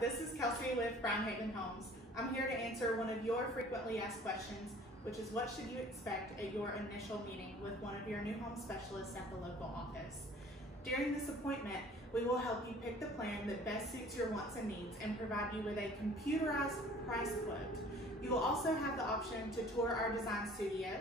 this is Kelsie with Brown Haven Homes. I'm here to answer one of your frequently asked questions, which is what should you expect at your initial meeting with one of your new home specialists at the local office. During this appointment, we will help you pick the plan that best suits your wants and needs and provide you with a computerized price quote. You will also have the option to tour our design studio,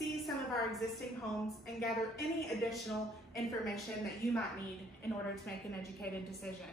see some of our existing homes, and gather any additional information that you might need in order to make an educated decision,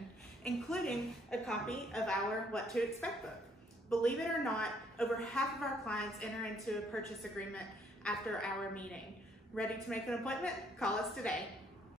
including a copy of our What to Expect book. Believe it or not, over half of our clients enter into a purchase agreement after our meeting. Ready to make an appointment? Call us today.